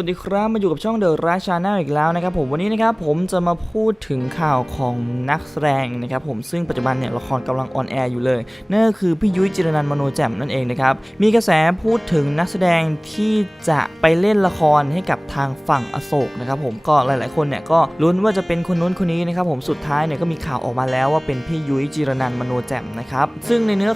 วัสดีครับมาอยู่กับช่องเดอะราชาแนลอีกแล้วนะครับผมวันนี้นะครับผมจะมาพูดถึงข่าวของนักแสดงนะครับผมซึ่งปัจจุบันเนี่ยละครกำลังออนแอร์อยู่เลยนั่นก็คือพี่ยุ้ยจิรนันมโนแจ่มนั่นเองนะครับมีกระแสพูดถึงนักแสดงที่จะไปเล่นละครให้กับทางฝั่งอโศกนะครับผมก็หลาย ๆ คนเนี่ยก็ลุ้นว่าจะเป็นคนนู้นคนนี้นะครับผมสุดท้ายเนี่ยก็มีข่าวออกมาแล้วว่าเป็นพี่ยุ้ยจิรนันมโนแจ่มนะครับซึ่งในเนื้อ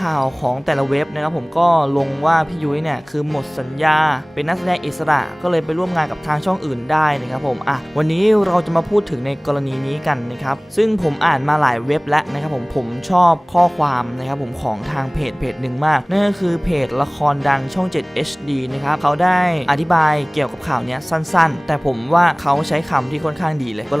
ข่าวของแต่ละเว็บนะครับผมก็ลงว่าพี่ยุ้ยเนี่ยคือหมดสัญญา เป็นนักแสดงอิสระก็เลยไปร่ววมงานกับทางช่องอื่นได้นะครับผมอะวันนี้เราจะมาพูดถึงในกรณีนี้กันนะครับซึ่งผมอ่านมาหลายเว็บแล้วนะครับผมผมชอบข้อความนะครับผมของทางเพจเพจหนึ่งมากนั่นก็คือเพจละครดังช่อง 7 HD นะครับเขาได้อธิบายเกี่ยวกับข่าวเนี้ยสั้นๆ แต่ผมว่าเขาใช้คำที่ค่อนข้างดีเลยก็เ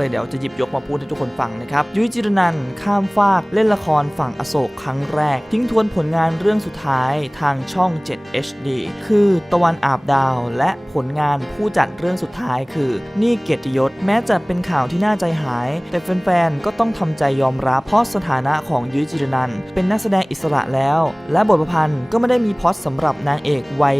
ลยเดี๋ยวจะหยิบยกมาพูดให้ทุกคนฟังนะครับยุ้ยจิรนันท์ข้ามฟากเล่นละครฝั่งอโศกครั้งแรก ทิ้งทวนผลงานเรื่องสุดท้ายทางช่อง 7 HD คือตะวันอาบดาวและผลงานผู้จัดเรื่องสุดท้ายคือ นี่เกียรติยศแม้จะเป็นข่าวที่น่าใจหาย แต่แฟนๆ ก็ต้องทำใจยอมรับเพราะสถานะของยุ้ยจิรนันเป็นนักแสดงอิสระแล้ว และบทประพันธ์ก็ไม่ได้มีพอตสำหรับนางเอกวัย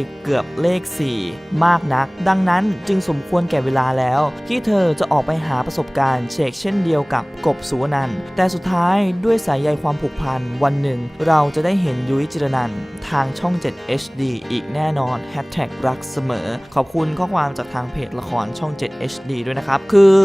เกือบเลข 4 มากนัก ดังนั้นจึงสมควรแก่เวลาแล้ว ที่เธอจะออกไปหาประสบการณ์เชกเช่นเดียวกับกบสุวนันแต่สุดท้ายด้วยสายใยความผูกพันวันหนึ่ง เราจะได้เห็นยุ้ยจิรนันท์ทางช่อง 7 HD อีกแน่นอนแฮชแท็กรักเสมอ ขอบคุณข้อความจากทางเพจละครช่อง 7 HD ด้วยนะครับ คือ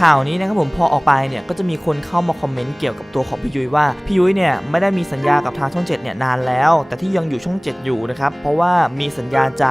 ข่าวนี้นะครับผมพอออกไปเนี่ยก็จะมีคนเข้ามาคอมเมนต์เกี่ยวกับตัวของพี่ยุ้ยว่าพี่ยุ้ยเนี่ยไม่ได้มีสัญญากับทางช่อง 7 เนี่ยนานแล้ว แต่ที่ยังอยู่ช่อง 7 อยู่นะครับเพราะว่ามีสัญญาใจ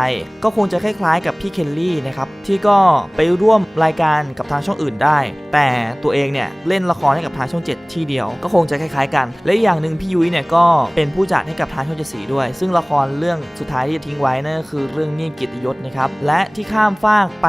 ก็คงจะคล้ายๆ กับพี่เคลลี่นะครับที่ก็ไปร่วมรายการกับทางช่องอื่นได้ แต่ตัวเองเนี่ยเล่นละครให้กับทางช่อง 7 ที่เดียว ก็คงจะคล้ายๆกัน และอย่างหนึ่งพี่ยุ้ยเนี่ยก็เป็นผู้จัดให้กับทางช่องเจ็ดสีด้วย ซึ่งละครเรื่องสุดท้ายที่จะทิ้งไว้นั่นก็คือเรื่องนี่เกียรติยศนะครับและที่ข้าามฟากไป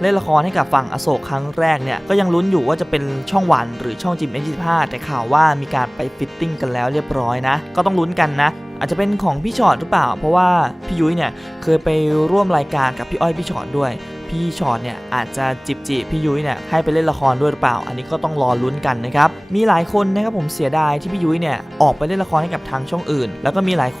เล่นละครให้กับฝั่งอโศกครั้งแรกเนี่ยก็ยังลุ้นอยู่ว่าจะเป็นช่องวันหรือช่องจิมเอ็นจีพาแต่ข่าวว่ามีการไปฟิตติ้งกันแล้วเรียบร้อยนะ ก็ต้องลุ้นกันนะอาจจะเป็นของพี่ชอตหรือเปล่า เพราะว่าพี่ยุ้ยเนี่ยเคยไปร่วมรายการกับพี่อ้อยพี่ชอตด้วย พี่ชอตเนี่ยอาจจะจิบจีพี่ยุ้ยเนี่ยให้ไปเล่นละครด้วยหรือเปล่า อันนี้ก็ต้องรอลุ้นกันนะครับมีหลายคนนะครับผมเสียดายที่พี่ยุ้ยเนี่ยออกไปเล่นละครให้กับทางช่องอื่น แล้วก็มีหลายค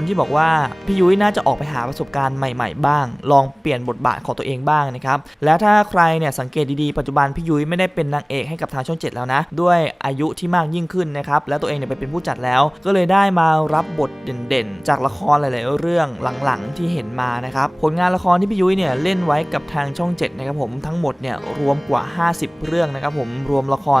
นที่บอกว่าพี่ยุ้ยน่าจะออกไปหาประสบการณ์ใหม่ ๆ บ้าง ลองเปลี่ยนบทบาทของตัวเองบ้างนะครับแล้วถ้าใครเนี่ยสังเกตดีๆปัจจุบันพี่ยุ้ยไม่ได้เป็นนางเอกให้กับทางช่อง 7 แล้วนะ ด้วยอายุที่มากยิ่งขึ้นนะครับแล้วตัวเองเนี่ยไปเป็นผู้จัดแล้ว ก็เลยได้มารับบทเด่นๆ จากละครหลาย ๆ เรื่องหลังๆที่เห็นมานะครับผลงานละครที่พี่ยุ้ยเนี่ยเล่นไว้กับทางช่อง7นะครับผมทั้งหมดเนี่ยรวมกว่า 50 เรื่องนะครับผมรวมละคร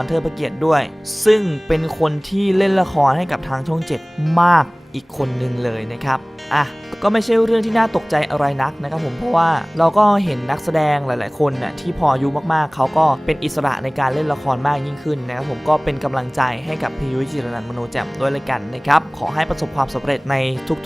เทิดพระเกียรติด้วย ซึ่งเป็นคนที่เล่นละครให้กับทางช่อง 7 มากอีกคนหนึ่งเลยนะครับ อะก็ไม่ใช่เรื่องที่น่าตกใจอะไรนักนะครับผมเพราะว่าเราก็เห็นนักแสดงหลาย ๆ คนน่ะที่พออายุมากๆ เขาก็เป็นอิสระในการเล่นละครมากยิ่งขึ้นนะครับผมก็เป็นกำลังใจให้กับพี่ยุ้ยจิรนันท์มโนแจ่มด้วยเลยกันนะครับขอให้ประสบความสำเร็จใน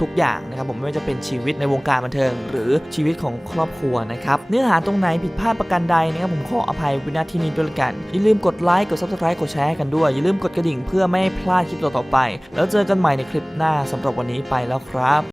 ทุก ๆ อย่างนะครับผมไม่ว่าจะเป็นชีวิตในวงการบันเทิง หรือชีวิตของครอบครัวนะครับเนื้อหาตรงไหนผิดพลาดประการใดนะครับผมขออภัยวินาทีนี้ด้วยละกันอย่าลืมกดไลค์กด subscribe กดแชร์กันด้วยอย่าลืมกดกระดิ่งเพื่อไม่ให้พลาดคลิปต่อๆไป แล้วเจอกันใหม่ในคลิปหน้าสำหรับวันนี้ไปแล้วครับ